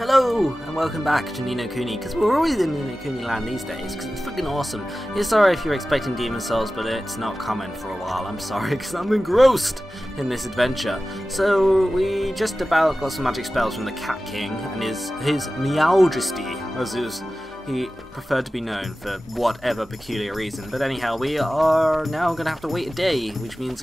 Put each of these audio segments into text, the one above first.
Hello, and welcome back to Ni No Kuni, because we're always in Ni No Kuni land these days, because it's freaking awesome. Yeah, sorry if you're expecting Demon Souls, but it's not coming for a while, I'm sorry, because I'm engrossed in this adventure. So, we just about got some magic spells from the Cat King, and his, his Meowjesty, as is he preferred to be known for whatever peculiar reason. But anyhow, we are now going to have to wait a day, which means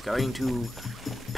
going to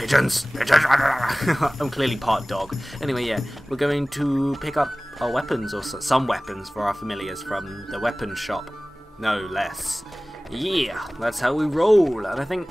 Pigeons! Pigeons! I'm clearly part dog. Anyway, yeah, we're going to pick up our weapons, or some weapons for our familiars from the weapon shop. No less. Yeah, that's how we roll. And I think...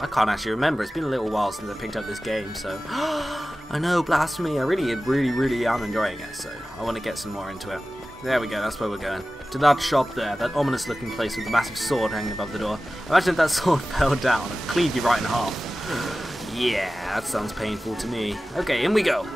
I can't actually remember. It's been a little while since I picked up this game, so... I know, blasphemy. I really, really, really am enjoying it, so I want to get some more into it. There we go, that's where we're going. To that shop there, that ominous looking place with the massive sword hanging above the door. Imagine if that sword fell down and cleaved you right in half. Yeah, that sounds painful to me. Okay, in we go.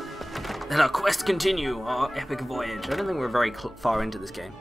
Let our quest continue, our epic voyage. I don't think we're very far into this game.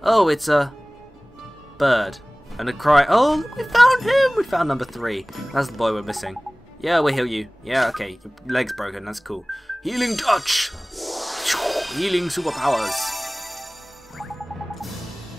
Oh, it's a bird. And a cry. Oh, we found him! We found number three. That's the boy we're missing. Yeah, we'll heal you. Yeah, okay. Your leg's broken. That's cool. Healing touch! Healing superpowers.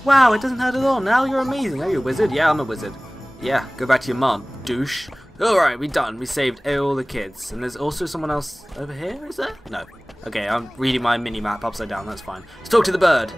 Wow, it doesn't hurt at all. Now you're amazing. Are you a wizard? Yeah, I'm a wizard. Yeah, go back to your mom, douche. Alright, we done. We saved all the kids. And there's also someone else over here, is there? No. Okay, I'm reading my mini-map upside down, that's fine. Let's talk to the bird.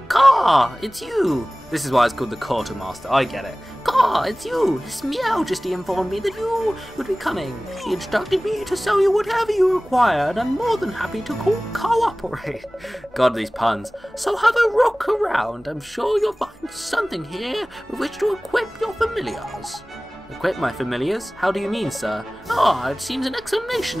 Caw, it's you. This is why it's called the quartermaster. I get it. Caw, it's you. This Meowjesty informed me that you would be coming. He instructed me to sell you whatever you require, and I'm more than happy to co cooperate. God, these puns. So have a look around. I'm sure you'll find something here with which to equip your familiars. Equip my familiars? How do you mean, sir? Ah, oh, it seems an explanation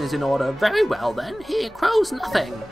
is in order. Very well then, here crows nothing.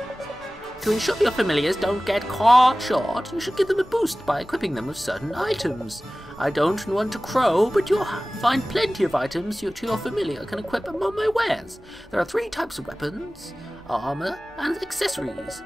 To ensure your familiars don't get caught short, you should give them a boost by equipping them with certain items. I don't want to crow, but you'll find plenty of items you, to your familiar can equip among my wares. There are three types of weapons, armor, and accessories.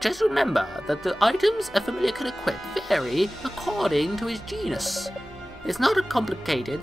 Just remember that the items a familiar can equip vary according to his genus. It's not complicated,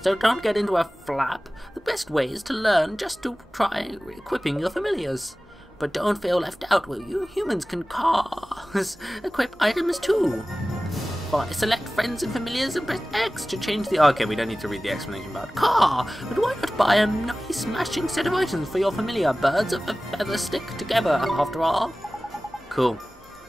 so don't get into a flap. The best way is to learn just to try equipping your familiars. But don't feel left out, will you? Humans can cars equip items too. But select friends and familiars and press X to change the... Okay, we don't need to read the explanation about car. But why not buy a nice matching set of items for your familiar? Birds of a feather stick together, after all. Cool.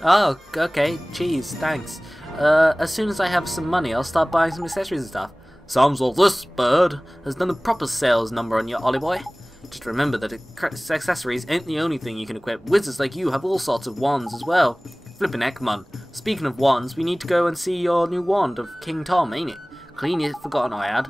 Oh, okay. Cheese, thanks. Uh, as soon as I have some money, I'll start buying some accessories and stuff. Sounds like this bird has done a proper sales number on your Ollie boy. Just remember that accessories ain't the only thing you can equip. Wizards like you have all sorts of wands as well. Flippin' heck, man. Speaking of wands, we need to go and see your new wand of King Tom, ain't it? Clean you forgotten I had.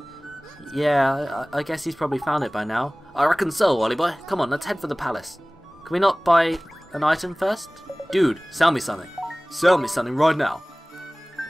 Yeah, I, I guess he's probably found it by now. I reckon so, Ollie boy. Come on, let's head for the palace. Can we not buy an item first? Dude, sell me something. Sell me something right now.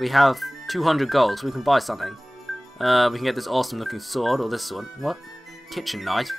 We have 200 gold, so we can buy something. Uh, we can get this awesome looking sword, or this one. What? Kitchen knife?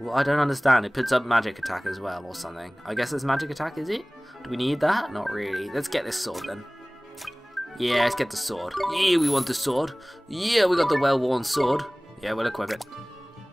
Well, I don't understand. It puts up magic attack as well, or something. I guess it's magic attack, is it? Do we need that? Not really. Let's get this sword then. Yeah, let's get the sword. Yeah, we want the sword. Yeah, we got the well-worn sword. Yeah, we'll equip it.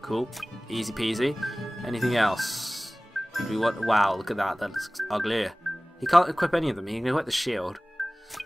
Cool. Easy peasy. Anything else? Do we want... Wow, look at that. That looks ugly. He can't equip any of them. He can equip the shield.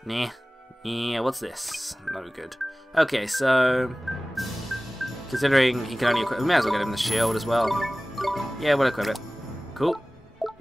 Nah. Yeah, what's this? No good. Okay, so... Considering he can only equip... We may as well get him the shield as well. Yeah, we'll equip it. Cool.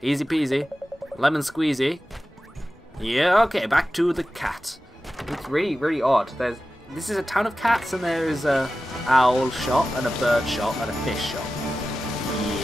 Easy peasy. Lemon squeezy. Yeah, okay, back to the cat. It's really, really odd. There's... This is a town of cats, and there is a owl shop, and a bird shop, and a fish shop.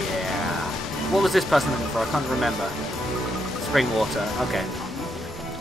Yeah. What was this person looking for? I can't remember. Spring water. Okay.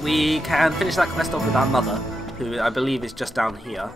We can finish that quest off with our mother who I believe is just down here.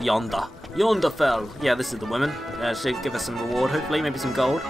Yonder. Yonder fell. Yeah, this is the woman. Uh, she'll give us some reward, hopefully, maybe some gold.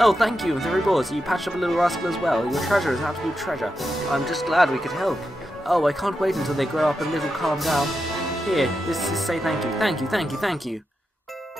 Oh, thank you, the rewards. You patched up a little rascal as well. Your treasure is an absolute treasure. I'm just glad we could help. Oh, I can't wait until they grow up a little calm down. Here, this is say thank you. Thank you, thank you, thank you.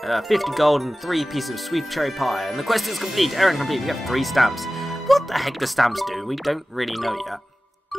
Uh, 50 gold and 3 pieces of sweet cherry pie. And the quest is complete. Errand complete. We get 3 stamps. What the heck do stamps do? We don't really know yet.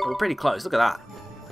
We're pretty close. Look at that.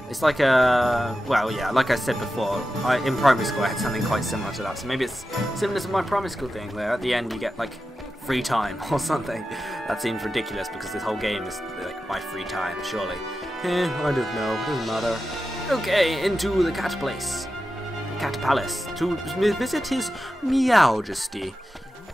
It's like a, well, yeah, like I said before, I, in primary school I had something quite similar to that. So maybe it's similar to my primary school thing, where at the end you get like free time or something. That seems ridiculous because this whole game is like my free time, surely. Eh, I don't know, doesn't matter. Okay, into the cat place. Cat Palace to visit his meow Meowjesty.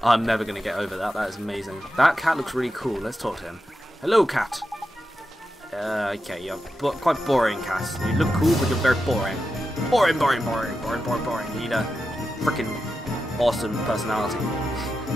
I'm never going to get over that. That is amazing. That cat looks really cool. Let's talk to him. Hello, cat. Uh, okay, you're quite boring, Cass. You look cool, but you're very boring. Boring, boring, boring, boring, boring, boring. You need a freaking awesome personality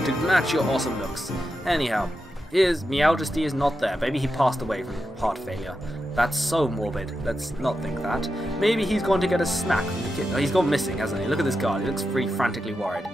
to match your awesome looks. Anyhow, his Meowjesty is not there. Maybe he passed away from heart failure. That's so morbid. Let's not think that. Maybe he's going to get a snack from the kid. Oh, he's gone missing, hasn't he? Look at this guy. He looks pretty frantically worried.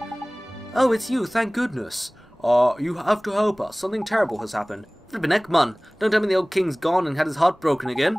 Oh, it's you. Thank goodness. Uh, you have to help us. Something terrible has happened. Flippin' heck. Don't tell me the old king's gone and had his heart broken again.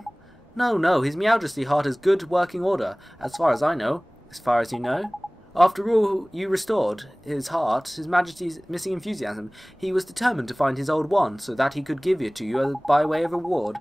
No, no. His Meowjesty heart is good working order, as far as I know. As far as you know. After all you restored his heart, his majesty's missing enthusiasm, he was determined to find his old one, so that he could give it to you by way of reward.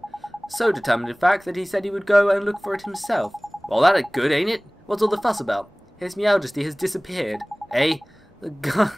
So determined, in fact, that he said he would go and look for it himself. Well, that good, ain't it? What's all the fuss about? His Meowjesty has disappeared. Eh? The,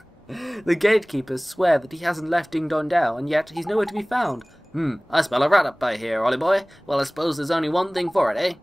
the gatekeepers swear that he hasn't left Ding Dong Dell, and yet he's nowhere to be found. Hmm, I smell a rat up by here, Ollie boy. Well, I suppose there's only one thing for it, eh?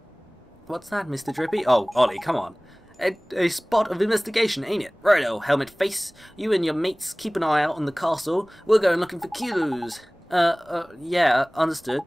What's that, Mr. Drippy? Oh, Ollie, come on. A, a, spot of investigation, ain't it? Righto, helmet face. You and your mates keep an eye out on the castle. We're going looking for clues. Uh, uh, yeah, understood.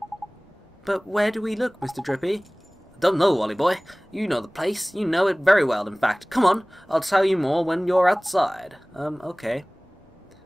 But where do we look, Mr. Drippy? Don't know, Wally boy. You know the place. You know it very well, in fact. Come on, I'll tell you more when you're outside. Um, okay.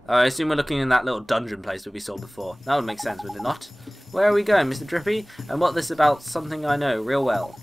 I assume we're looking in that little dungeon place that we saw before. That would make sense, would it not? Where are we going, Mr. Drippy? And what this about something I know real well?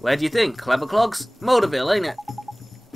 Where do you think? Clever clogs? Motorville, ain't it?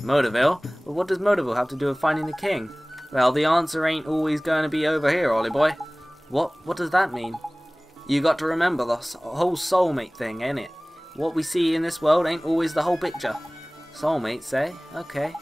Motorville? Well, what does Motorville have to do with finding the king? Well, the answer ain't always going to be over here, Ollie boy. What? What does that mean? You got to remember the whole soulmate thing, ain't it? What we see in this world ain't always the whole picture. Soulmates, eh? Okay.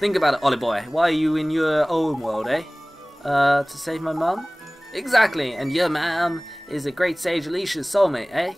Think about it, Ollie boy. Why are you in your own world, eh? Uh, to save my mum? Exactly, and your mum is a great sage Alicia's soulmate, eh?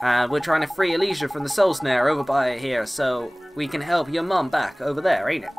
And we're trying to free Alicia from the soul snare over by here, so we can help your mum back over there, ain't it?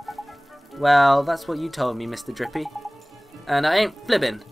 Well, that's what you told me, Mr. Drippy. And I ain't flippin'.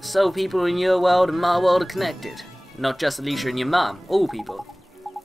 So people in your world and my world are connected. Not just Alicia and your mum, all people.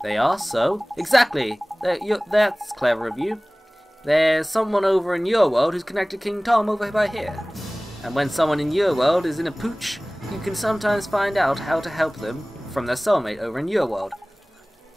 They are, so? Exactly! That's clever of you. There's someone over in your world who's connected King Tom over by here. And when someone in your world is in a pooch, you can sometimes find out how to help them from their soulmate over in your world.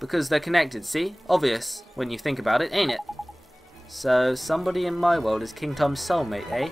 Because they're connected, see? Obvious, when you think about it, ain't it? So, somebody in my world is King Tom's soulmate, eh?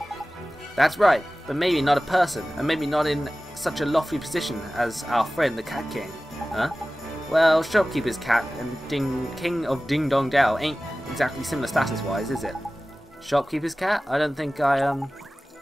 That's right, but maybe not a person, and maybe not in such a lofty position as our friend the Cat King. Huh? Well, Shopkeeper's cat and Ding King of Ding Dong Dell ain't exactly similar status-wise, is it? Shopkeeper's cat? I don't think I, um...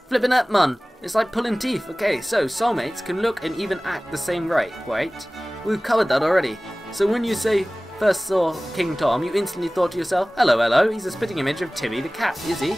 Flipping that, man! It's like pulling teeth. Okay, so soulmates can look and even act the same right, right? We've covered that already. So when you say first saw King Tom, you instantly thought to yourself, hello, hello, he's a spitting image of Timmy the cat, is he?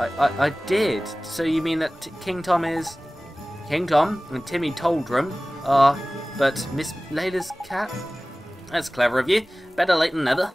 I, I, I did. So you mean that T King Tom is... King Tom and Timmy Toldrum are... But Miss Layla's cat? That's clever of you. Better late than never.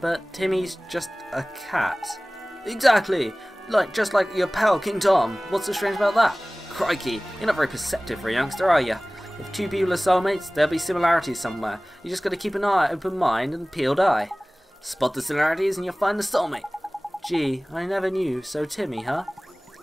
But Timmy's just a cat. Exactly. Like, just like your pal King Tom. What's so strange about that? Crikey, you're not very perceptive for a youngster, are you? If two people are soulmates, there'll be similarities somewhere. You just gotta keep an eye, open mind, and peeled eye. Spot the similarities and you'll find the soulmate. Gee, I never knew. So Timmy, huh?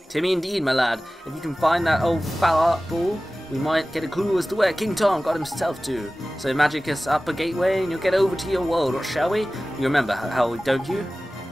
Timmy indeed, my lad. If you can find that old foul ball, we might get a clue as to where King Tom got himself to. So magic us up a gateway and you'll get over to your world, or shall we? You remember how, we don't you?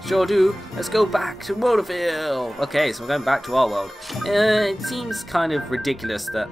Sure do. Let's go back to Motorville. Okay, so we're going back to our world. Uh, it seems kind of ridiculous that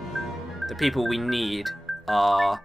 the people we need are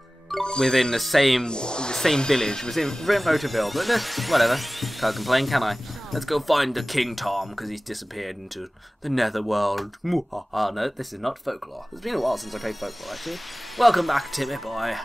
within the same the same village, within Motorville, but uh, whatever. Can't complain, can I? Let's go find the King Tom, because he's disappeared into the netherworld. No, this is not folklore. It's been a while since I played folklore, actually. Welcome back, Timmy boy.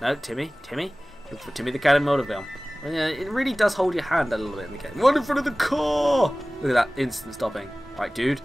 No, Timmy, Timmy. Look for Timmy the Cat in Motorville. Yeah, it really does hold your hand a little bit in the game. One in front of the car! Look at that instant stopping. Right, dude.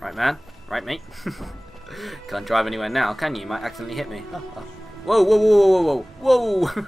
Right, man. Right, mate. Can't drive anywhere now, can you? You might accidentally hit me. Whoa, whoa, whoa, whoa, whoa, whoa!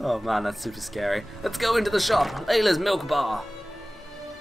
oh man, that's super scary. Let's go into the shop. Layla's Milk Bar.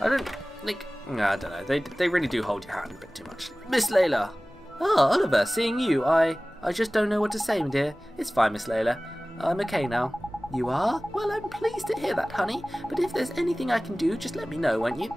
I don't, like, I don't know. They they really do hold your hand a bit too much. Miss Layla. Oh, Oliver, seeing you, I I just don't know what to say, dear. It's fine, Miss Layla. I'm okay now. You are? Well, I'm pleased to hear that, honey. But if there's anything I can do, just let me know, won't you?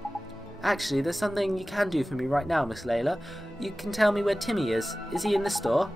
Actually, there's something you can do for me right now, Miss Layla. You can tell me where Timmy is. Is he in the store?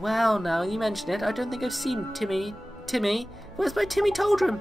Well, now you mention it, I don't think I've seen Timmy. Timmy? Where's my Timmy Toldrum?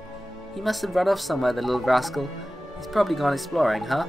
He must have run off somewhere, the little rascal. He's probably gone exploring, huh?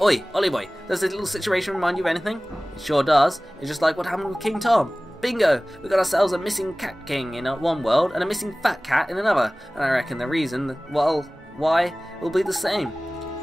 Oi, Ollie boy, does this little situation remind you of anything? It sure does. It's just like what happened with King Tom. Bingo! We got ourselves a missing cat king in one world and a missing fat cat in another. And I reckon the reason, well, why, will be the same.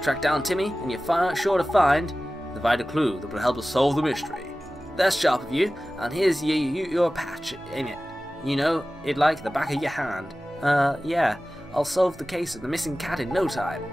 Track down Timmy, and you're sure to find the vital clue that will help us solve the mystery. That's sharp of you, and here's your, your patch in it. You know, it like the back of your hand. Uh, yeah, I'll solve the case of the missing cat in no time.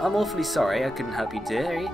I'm awfully sorry I couldn't help you, dearie.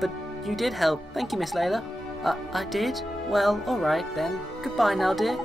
But you did help. Thank you, Miss Layla. I, I did? Well, alright then. Goodbye now, dear.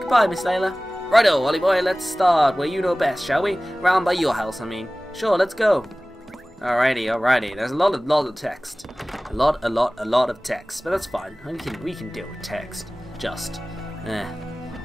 Goodbye, Miss Layla. Righto, Ollie boy, let's start where you know best, shall we? Round by your house, I mean. Sure, let's go. Alrighty, alrighty. There's a lot of lot of text. A lot, a lot, a lot of text. But that's fine. We can we can deal with text. Just. Eh.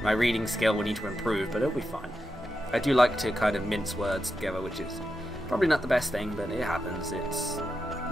My reading skill will need to improve, but it'll be fine. I do like to kind of mince words together, which is probably not the best thing, but it happens. It's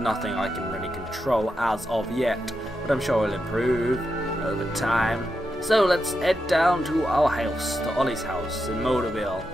nothing I can really control as of yet, but I'm sure it'll improve over time. So let's head down to our house, to Ollie's house in Motorville.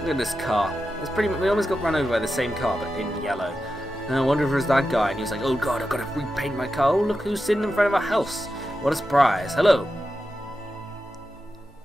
Look at this car. It's pretty. We almost got run over by the same car, but in yellow. And I wonder if it was that guy. And he was like, "Oh God, I've got to repaint my car. Oh, look who's sitting in front of our house. What a surprise! Hello.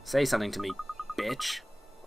Say something to me, bitch."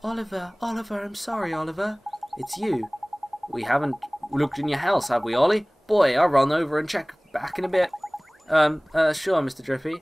Oliver, Oliver, I'm sorry, Oliver. It's you. We haven't looked in your house, have we, Ollie? Boy, I'll run over and check back in a bit. Um, uh, sure, Mr. Drippy.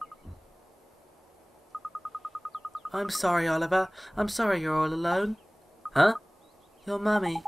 I'm sorry, Oliver. I'm sorry you're all alone. Huh? Your mummy.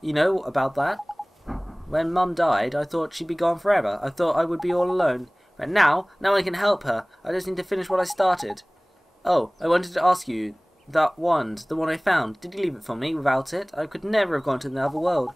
You know about that? When Mum died, I thought she'd be gone forever. I thought I would be all alone. But now, now I can help her. I just need to finish what I started. Oh, I wanted to ask you, that wand, the one I found, did you leave it for me? Without it, I could never have gone to the other world.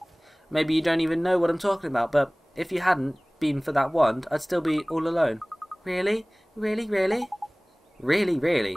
Maybe you don't even know what I'm talking about, but if you hadn't been for that wand, I'd still be all alone. Really? Really, really? Really, really?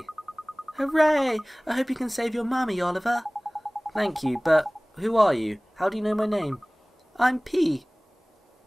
Hooray! I hope you can save your mummy, Oliver. Thank you, but who are you? How do you know my name? I'm Pea.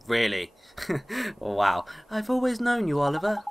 Really? Oh, wow. I've always known you, Oliver.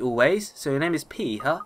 Always? So your name is Pea, huh?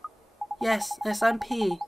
Yes, yes, I'm Pea.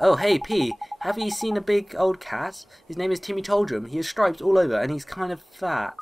Oh, hey, Pea. Have you seen a big old cat? His name is Timmy Toldrum. He has stripes all over, and he's kind of fat.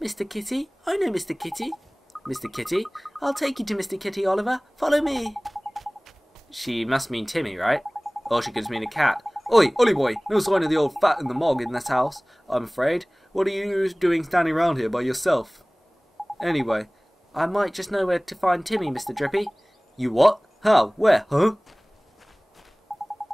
Mr. Kitty? I know Mr. Kitty. Mr. Kitty? I'll take you to Mr. Kitty, Oliver. Follow me. She must mean Timmy, right? Or she could mean a cat. Oi, Ollie boy, no sign of the old fat in the mog in this house, I'm afraid. What are you doing standing around here by yourself? Anyway, I might just know where to find Timmy, Mr. Drippy. You what? How? Where? Huh?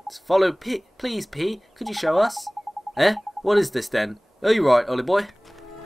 Let's follow Pea. Please, Pea. Could you show us? Eh? What is this then? Oh, you're right, Ollie boy.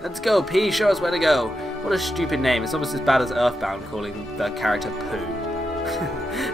Let's go, Pea. Show us where to go. What a stupid name. It's almost as bad as Earthbound calling the character Pooh.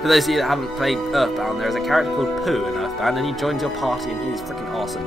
For those of you that haven't played Earthbound, there is a character called Pooh in Earthbound, and he joins your party, and he is freaking awesome.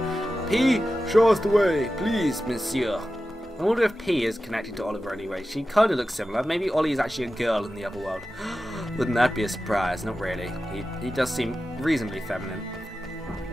Pea, show us the way, please, monsieur. I wonder if Pea is connected to Oliver anyway. She kind of looks similar. Maybe Ollie is actually a girl in the other world. Wouldn't that be a surprise? Not really. He, he does seem reasonably feminine.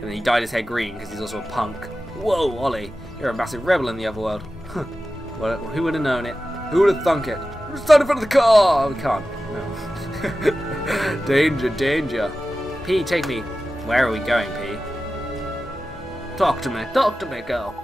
And he dyed his hair green because he's also a punk. Whoa, Ollie, you're a massive rebel in the other world. well, who would have known it? Who would have thunk it? Stand in front of the car! Oh, we can't. No. danger, danger. Pea, take me. Where are we going, Pea? Talk to me. Talk to me, girl.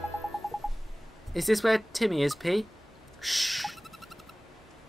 Is this where Timmy is, Pea? Shh.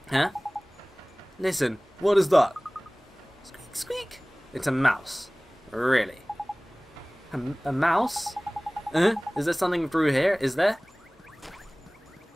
Huh? Listen. What is that? Squeak, squeak. It's a mouse. Really? A, a mouse? Uh, is there something through here? Is there?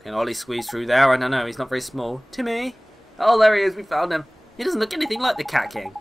Can Ollie squeeze through there? I don't know. He's not very small. Timmy! Oh, there he is. We found him. He doesn't look anything like the Cat King.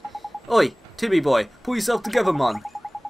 Oi, Timmy boy, pull yourself together, man.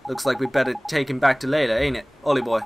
Looks like we'd better take him back to Layla, ain't it, Ollie boy?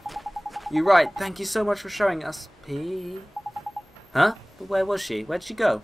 You're right. Thank you so much for showing us, Pea. Huh? But where was she? Where'd she go?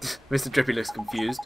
Mr. Drippy looks confused.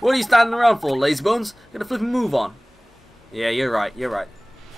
What are you standing around for, lazybones? Gonna flip and move on. Yeah, you're right. You're right.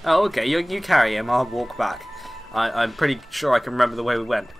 Oh, okay. You you carry him. I'll walk back. I, I'm pretty sure I can remember the way we went.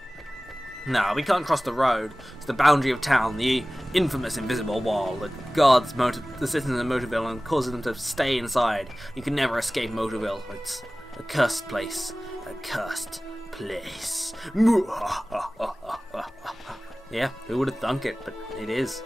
No, we can't cross the road. It's the boundary of town, the infamous invisible wall that guards the citizens of Motorville and causes them to stay inside. You can never escape Motorville. It's a cursed place. A cursed place. yeah, who would have thunk it, but it is.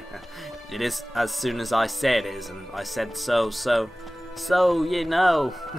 it is as soon as I say it is, and I said so, so, so, you know.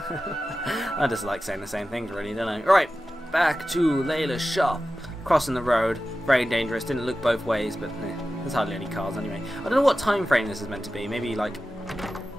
I just like saying the same things, really, don't I? Alright, back to Layla's shop crossing the road. Very dangerous. Didn't look both ways, but eh, there's hardly any cars anyway. I don't know what time frame this is meant to be. Maybe like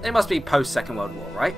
it must be post Second World War, right?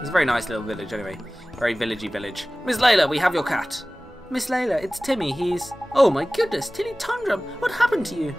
It's a very nice little village anyway. Very villagey village. Miss Layla, we have your cat. Miss Layla, it's Timmy. He's... Oh my goodness, Tilly Tundrum. What happened to you?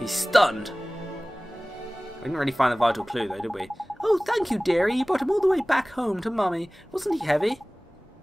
He's stunned. We didn't really find a vital clue though, did we? Oh, thank you, dearie. You brought him all the way back home to Mummy. Wasn't he heavy?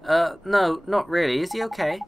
Uh, no, not really. Is he okay?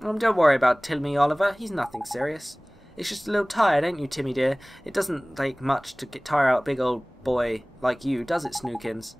Um, don't worry about Timmy, Oliver. He's nothing serious. It's just a little tired, ain't you, Timmy dear? It doesn't take much to get tire out a big old boy like you, does it, Snookins?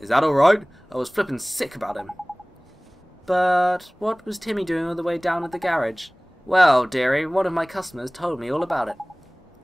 Is that alright? I was flippin' sick about him. But what was Timmy doing all the way down at the garage? Well, dearie, one of my customers told me all about it.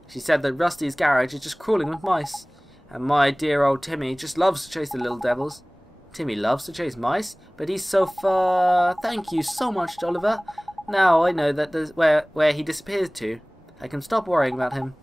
She said that Rusty's garage is just crawling with mice. And my dear old Timmy just loves to chase the little devils. Timmy loves to chase mice, but he's so far... Thank you so much, Oliver. Now I know that there's where, where he disappeared to. I can stop worrying about him.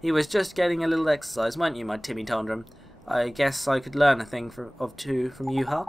He was just getting a little exercise, weren't you, my Timmy Tondrum? I guess I could learn a thing from, of two from you, huh?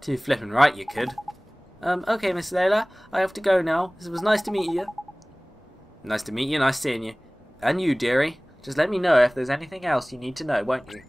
Too flippin' right you could. Um, okay, Miss Layla, I have to go now. It was nice to meet you. Nice to meet you, nice seeing you. And you, dearie. Just let me know if there's anything else you need to know, won't you?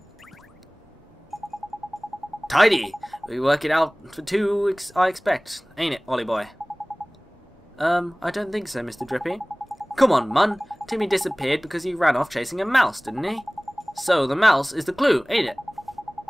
Tidy! We work it out for two, ex I expect. Ain't it, Ollie boy? Um, I don't think so, Mr. Drippy. Come on, Mun. Timmy disappeared because he ran off chasing a mouse, didn't he? So, the mouse is the clue, ain't it?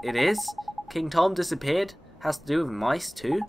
It is? King Tom disappeared? Has to do with mice, too?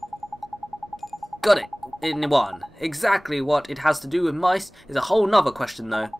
Got it. In one. Exactly what it has to do with mice is a whole nother question, though.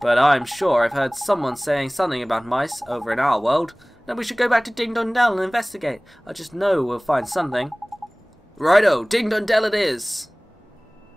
But I'm sure I've heard someone saying something about mice over in our world. Then we should go back to Ding Dong Dell and investigate. I just know we'll find something. Righto, Ding Dong Dell it is.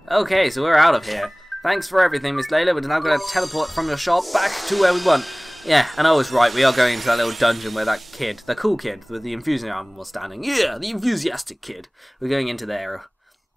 Okay, so we're out of here. Thanks for everything, Miss Layla. We're now going to teleport from your shop back to where we want. Yeah, and I was right. We are going into that little dungeon where that kid, the cool kid with the enthusiasm was standing. Yeah, the enthusiastic kid. We're going into there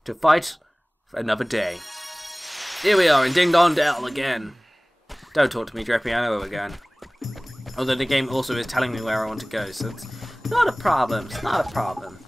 to fight for another day. Here we are in Ding Dong Dell again. Don't talk to me, Drippy. I know where we're going. Although the game also is telling me where I want to go, so it's not a problem. It's not a problem.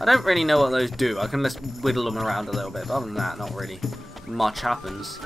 I don't really know what those do. I can just whittle them around a little bit. But other than that, not really much happens.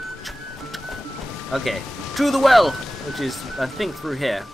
Okay, to the well, which is, I think, through here.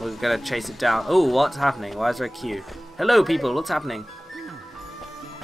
We're going to chase it down. Oh, what's happening? Why is there a queue? Hello, people. What's happening?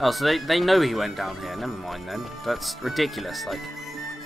Oh, so they, they know he went down here. Never mind, then. That's ridiculous. Like,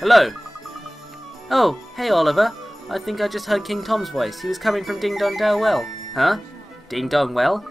hello. Oh, hey, Oliver. I think I just heard King Tom's voice. He was coming from Ding Dong Dell Well. Huh? Ding Dong Well?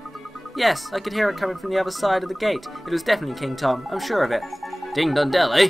Yes, I could hear it coming from the other side of the gate. It was definitely King Tom. I'm sure of it. Ding Dong Dell, eh?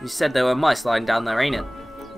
You said there were mice lying down there, ain't it?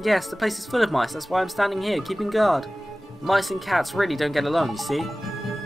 Yes, the place is full of mice. That's why I'm standing here, keeping guard. Mice and cats really don't get along, you see.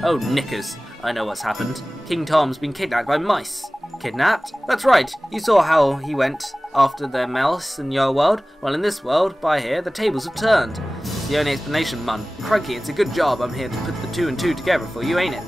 Oh, knickers. I know what's happened. King Tom's been kidnapped by mice. Kidnapped? That's right. You saw how he went after their mouse in your world. Well, in this world, by here, the tables have turned. The only explanation, man. Crikey, it's a good job I'm here to put the two and two together for you, ain't it?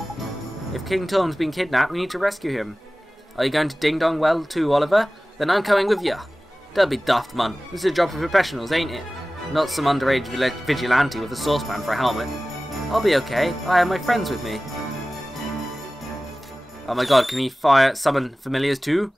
If King Tom's been kidnapped, we need to rescue him. Are you going to Ding Dong Well too, Oliver? Then I'm coming with you. Don't be daft, man. This is a job for professionals, ain't it? Not some underage vigilante with a saucepan for a helmet. I'll be okay. I have my friends with me. Oh my god, can he fire summon familiars too?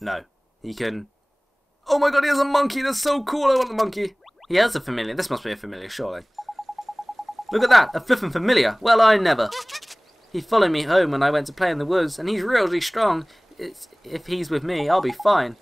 No. He can... Oh my god, he has a monkey! That's so cool! I want the monkey! He has a familiar. This must be a familiar, surely. Look at that! A flippin' familiar! Well, I never! He followed me home when I went to play in the woods, and he's really strong. It's, if he's with me, I'll be fine.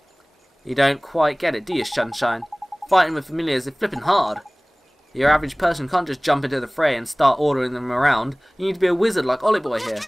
You don't quite get it, do you, Sunshine? Fighting with familiars is flippin' hard. Your average person can't just jump into the fray and start ordering them around. You need to be a wizard like Ollie Boy here.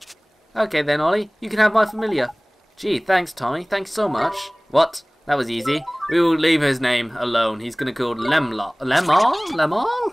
Okay then, Ollie. You can have my familiar. Gee, thanks, Tommy. Thanks so much. What? That was easy. We will leave his name alone. He's gonna call Lemla. Lemar? Lemar?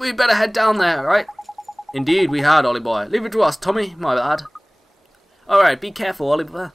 We better head down there, right? Indeed, we had, Ollie boy. Leave it to us, Tommy. My bad. Alright, be careful, Oliver.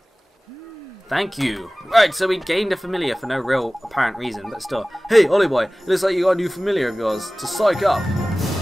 Thank you. Right, so we gained a familiar for no real apparent reason, but still. Hey, Ollie boy, it looks like you got a new familiar of yours to psych up.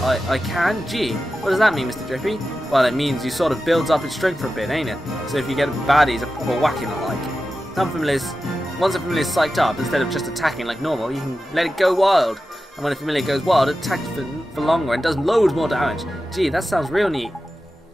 I, I can? Gee, what does that mean, Mr. Drippy? Well, it means you sort of builds up its strength for a bit, ain't it? So if you get a baddie, it's a proper whacking like. Some familiars, once a familiar is psyched up, instead of just attacking like normal, you can let it go wild. And when a familiar goes wild, it attacks for, for longer and does loads more damage. Gee, that sounds real neat.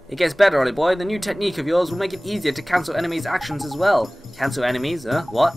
It gets better, Ollie boy. The new technique of yours will make it easier to cancel enemies' actions as well. Cancel enemies? Huh? What?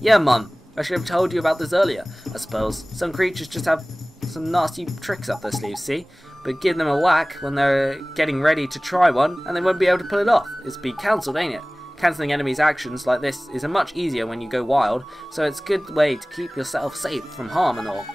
Yeah, Mum. I should have told you about this earlier, I suppose. Some creatures just have some nasty tricks up their sleeves, see? But give them a whack when they're getting ready to try one, and they won't be able to pull it off. It's be cancelled, ain't it? Cancelling enemies' actions like this is a much easier when you go wild, so it's a good way to keep yourself safe from harm and all.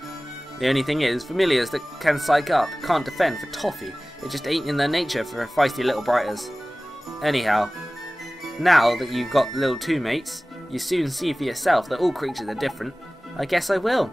The only thing is, familiars that can psych up can't defend for toffee. It just ain't in their nature for feisty little brighters. Anyhow, now that you've got little two mates, you soon see for yourself that all creatures are different. I guess I will.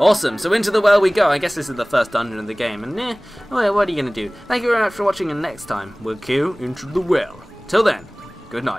Awesome, so into the well we go. I guess this is the first dungeon of the game, and eh, well, what are you going to do? Thank you very much for watching, and next time, we'll queue into the well. Till then, good night.